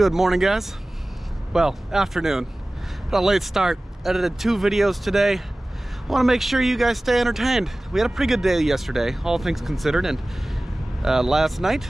Good morning, guys. Well, afternoon. Had a late start. Edited two videos today. Want to make sure you guys stay entertained. We had a pretty good day yesterday, all things considered, and uh, last night,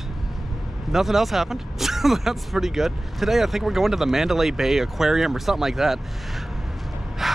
nothing else happened. That's pretty good. Today, I think we're going to the Mandalay Bay Aquarium or something like that.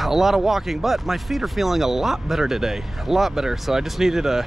A lot of walking, but my feet are feeling a lot better today. A lot better, so I just needed a,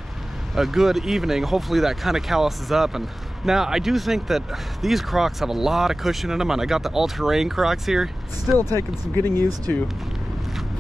a good evening. Hopefully that kind of calluses up and now, I do think that these Crocs have a lot of cushion in them, and I got the all-terrain Crocs here. Still taking some getting used to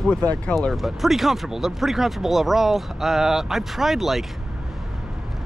with that color, but pretty comfortable. They're pretty comfortable overall. Uh, I've tried like,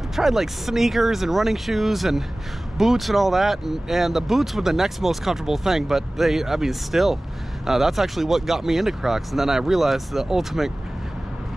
I've tried like sneakers and running shoes and boots and all that, and, and the boots were the next most comfortable thing, but they, I mean, still, uh, that's actually what got me into Crocs. And then I realized the ultimate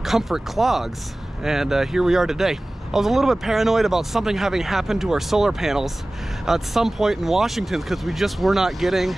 comfort clogs, and uh, here we are today. I was a little bit paranoid about something having happened to our solar panels at some point in Washington because we just were not getting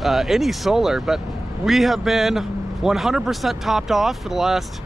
uh, any solar, but we have been 100% topped off for the last,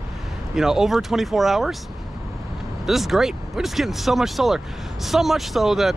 you know, over 24 hours. This is great. We're just getting so much solar. So much so that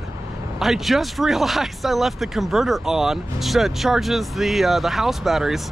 I just realized I left the converter on, that charges the, uh, the house batteries,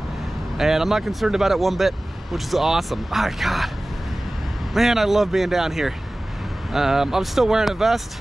and I'm not concerned about it one bit, which is awesome. My God, man, I love being down here. Um, I'm still wearing a vest.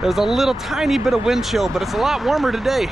There's a little tiny bit of wind chill, but it's a lot warmer today.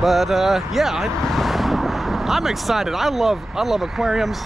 But uh, yeah, I, I'm excited. I love I love aquariums,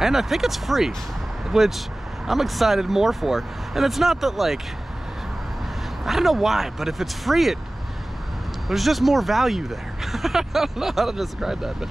and I think it's free, which I'm excited more for. And it's not that like I don't know why, but if it's free, it there's just more value there. I don't know how to describe that, but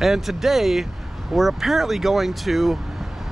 and today we're apparently going to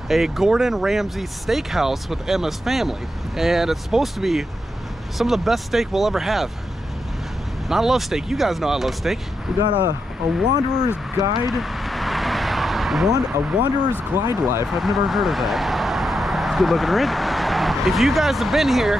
a Gordon Ramsay steakhouse with Emma's family. And it's supposed to be some of the best steak we'll ever have. And I love steak. You guys know I love steak. We got a, a Wanderer's Guide, one, a Wanderer's Glide Life. I've never heard of that. It's good looking rig. If you guys have been here,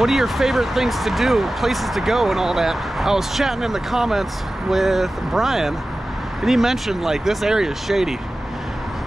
what are your favorite things to do, places to go and all that? I was chatting in the comments with Brian and he mentioned like this area is shady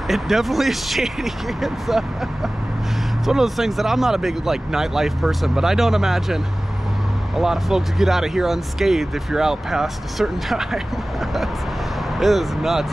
it definitely is shady. it's, uh, it's one of those things that I'm not a big like nightlife person, but I don't imagine a lot of folks get out of here unscathed if you're out past a certain time. it is nuts.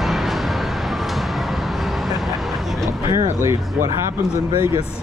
Apparently, what happens in Vegas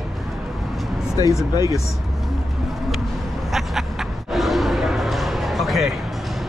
stays in Vegas. okay,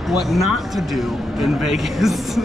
what not to do in Vegas.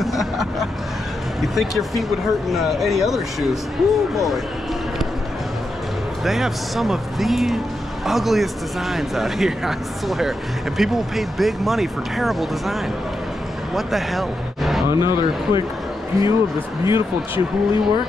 You think your feet would hurt in uh, any other shoes? Woo boy. They have some of the ugliest designs out here, I swear. And people will pay big money for terrible design. What the hell? Another quick view of this beautiful Chihuly work.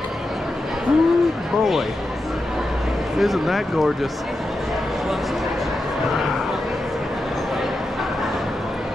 Woo boy. Isn't that gorgeous?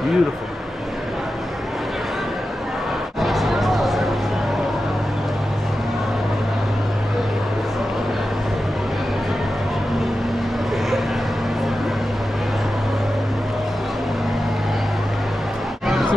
Beautiful.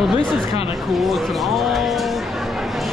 So this is kind of cool. It's an all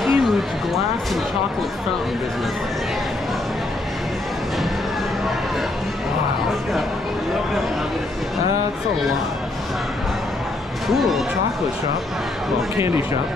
huge glass and chocolate fountain business. Wow. That's a lot. Cool chocolate shop. Well, candy shop.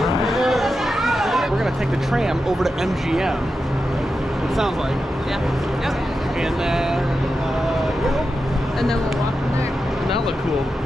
Right. We're gonna take the tram over to MGM. It sounds like. Yeah. Yep. And then, uh, And then we'll walk from there. and that look cool.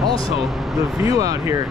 Also, the view out here,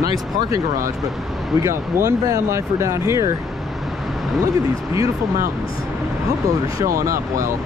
nice parking garage, but we got one van lifer down here. And look at these beautiful mountains. I hope those are showing up well.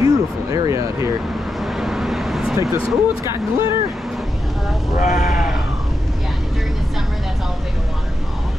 Beautiful area out here. Let's take this. Oh, it's got glitter. Wow. Yeah, and during the summer, that's all big waterfall.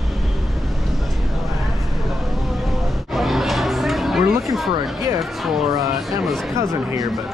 We're looking for a gift for uh, Emma's cousin here, but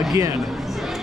again,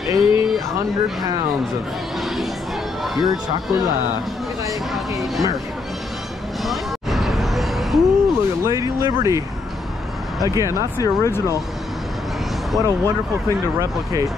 800 pounds of pure chocolate American. Ooh, look at Lady Liberty. Again, that's the original. What a wonderful thing to replicate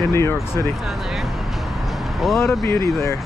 in New York City. What a beauty there.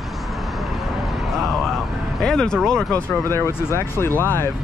Oh, wow. And there's a roller coaster over there, which is actually live.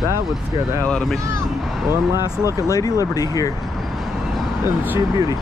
That would scare the hell out of me. One last look at Lady Liberty here. Isn't she a beauty?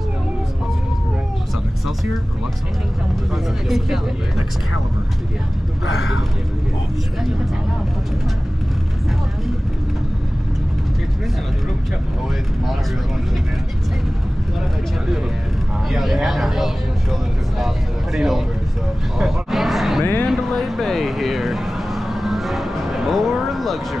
Luxury.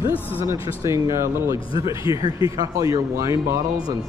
This is an interesting uh, little exhibit here. You got all your wine bottles and,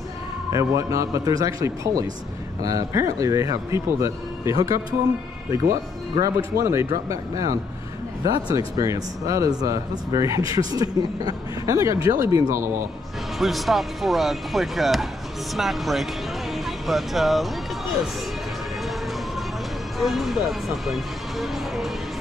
and whatnot, but there's actually pulleys. Uh, apparently they have people that they hook up to them, they go up, grab which one, and they drop back down. That's an experience. That is uh, that's very interesting. and they got jelly beans on the wall. We've stopped for a quick uh, snack break, but uh, look at this. Isn't that something?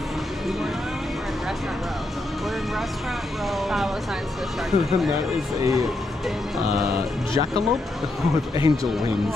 We're in restaurant row. We're in restaurant row. Follow signs for the shark. that is a uh, jackalope with angel wings.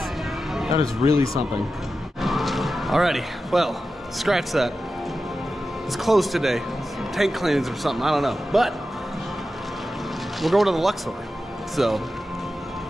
That is really something. Alrighty, well, scratch that. It's closed today. Tank cleanings or something, I don't know. But we're going to the Luxor. So,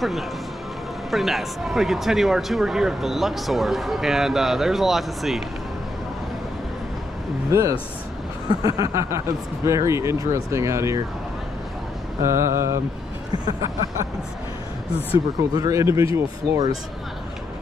pretty nice. Pretty nice. I'm gonna continue our tour here of the Luxor, and uh, there's a lot to see. This it's very interesting out here. Um, this is super cool. Those are individual floors,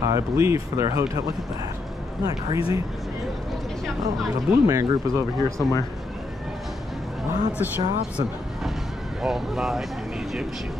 I believe, for their hotel. Look at that. Isn't that crazy? Oh, the Blue Man Group is over here somewhere. Lots of shops and Walk like an Egyptian.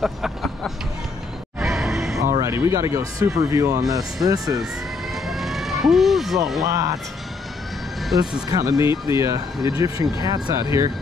Alrighty, we gotta go super view on this. This is who's a lot. This is kind of neat. The, uh, the Egyptian cats out here.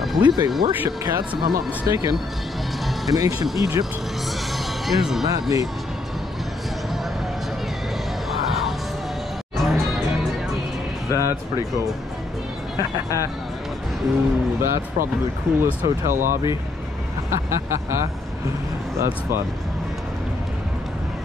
I believe they worship cats, if I'm not mistaken, in ancient Egypt. Isn't that neat? That's pretty cool. Ooh, that's probably the coolest hotel lobby. that's fun.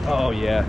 Oh yeah.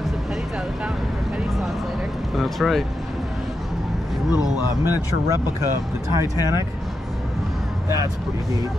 Grab some pennies out of the fountain for penny slots later. That's right. A little uh, miniature replica of the Titanic. That's pretty neat.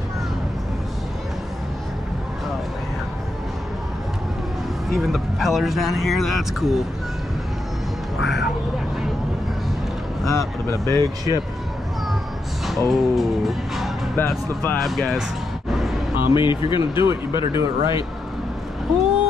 Oh man. Even the propellers down here, that's cool. Wow. That would have been a big ship. Oh, that's the vibe, guys. I mean, if you're gonna do it, you better do it right. Holy!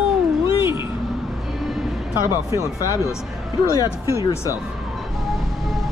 Talk about feeling fabulous. You really have to feel yourself.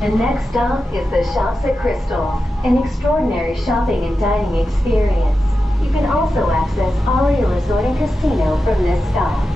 The next stop is the Shops at Crystal, an extraordinary shopping and dining experience. You can also access Aria Resort and Casino from this stop.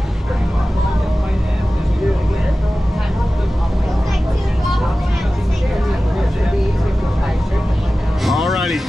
Alrighty.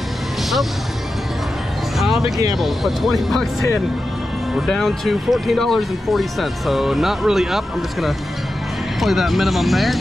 Up. Oh, time to gamble. Put 20 bucks in. We're down to $14.40. So not really up. I'm just gonna play that minimum there.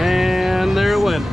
And there it went.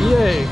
Yay.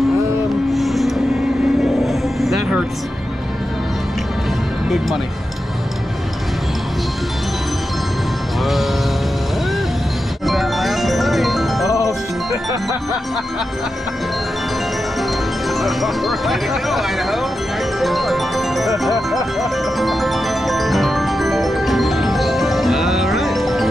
Um, that hurts. Big money. All right.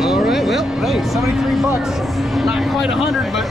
All right. Well, hey, 73 bucks. Not quite a hundred, but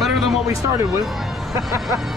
better than what we started with.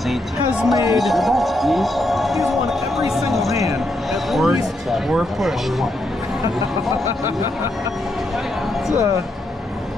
has eight. has made, Mr. Butts, please. he's won every single hand. At We're, least. It's, uh,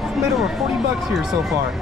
it's made over 40 bucks here so far. You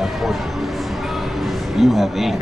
have 40. You have eight.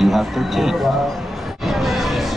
You have 13.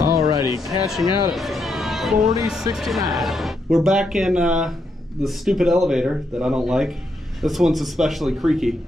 Alrighty, cashing out at 4069. We're back in uh, the stupid elevator that I don't like. This one's especially creaky.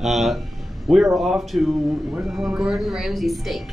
Uh, We are off to where the hell are we? Gordon Ramsay steak.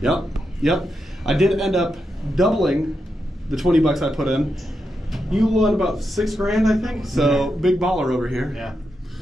Yep, yep. I did end up doubling the 20 bucks I put in. You won about six grand, I think. So big baller over here. Yeah,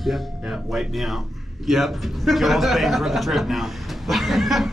Yeah. yeah, wipe me out. Yep. Joel's paying for the trip now.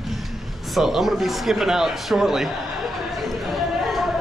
so I'm gonna be skipping out shortly.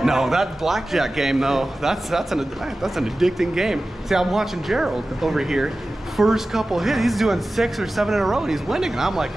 No, that blackjack game though, that's that's an that's an addicting game. See, I'm watching Gerald over here. First couple hit, he's doing six or seven in a row and he's winning, and I'm like,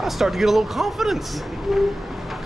I start to get a little confidence.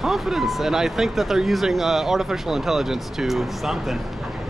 Confidence, and I think that they're using uh, artificial intelligence to Something.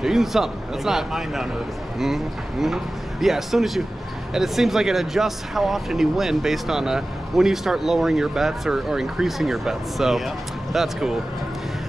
they're using something. That's They not. mine down to Mm-hmm. Yeah, as soon as you, and it seems like it adjusts how often you win based on uh, when you start lowering your bets or, or increasing your bets. So Yeah. that's cool.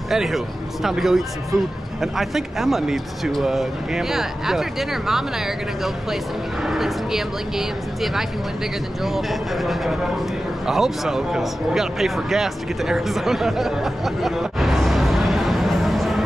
Anywho, it's time to go eat some food, and I think Emma needs to uh, gamble. Yeah, after gotta- dinner, mom and I are gonna go play some play some gambling games and see if I can win bigger than Joel. I hope so, because we gotta pay for gas to get to Arizona.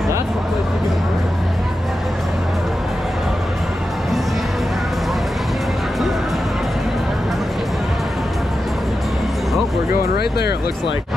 That's the place to get a drink. Oh, we're going right there, it looks like.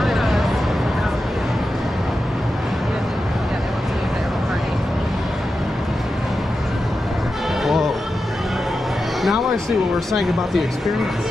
Now I see what we're saying about the experience.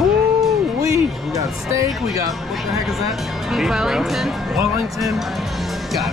Ooh, we we got steak. We got what the heck is that? Beef Wellington. Wellington. You got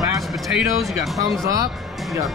mashed potatoes. You got thumbs up. You got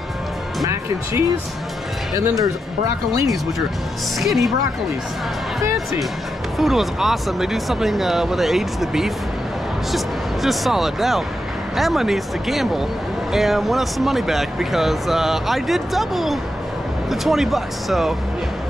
mac and cheese. And then there's broccolinis, which are skinny broccolis. Fancy. Food was awesome. They do something uh, where they age the beef. It's just, just solid. Now, Emma needs to gamble and win us some money back because uh, I did double the 20 bucks. So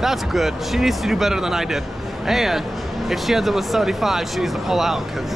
that's good. She needs to do better than I did. And if she ends up with 75, she needs to pull out because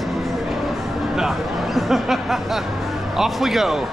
nah. off we go.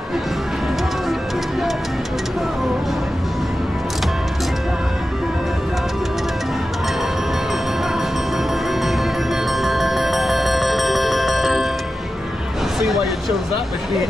See why you chose that machine.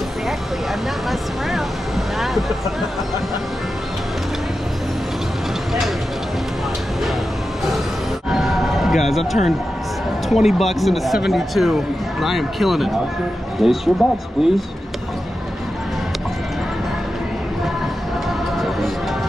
Exactly. I'm not messing around. Guys, I've turned 20 bucks into 72, and I am killing it. Place your bets, please.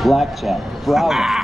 Blackjack. Bravo.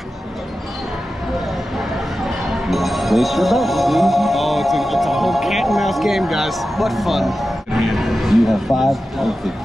Place your bets, please. Oh, it's a, it's a whole cat and mouse game, guys. What fun. You have five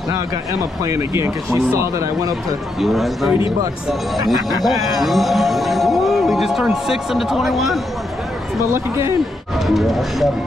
Now I got Emma playing again because she saw that I went up to has 80 bucks. Place your bets, Woo, we just turned six into 21. It's my lucky game. Dealer has seven.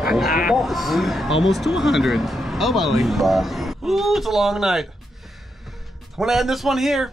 Place your bets. Almost to 100. Oh, Molly. Ooh, it's a long night. I'm gonna end this one here.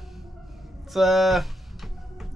It's uh,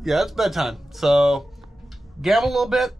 yeah, it's bedtime. So, gambled a little bit,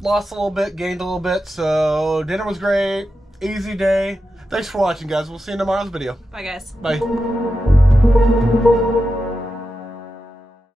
lost a little bit, gained a little bit. So, dinner was great. Easy day. Thanks for watching, guys. We'll see you in tomorrow's video. Bye, guys. Bye.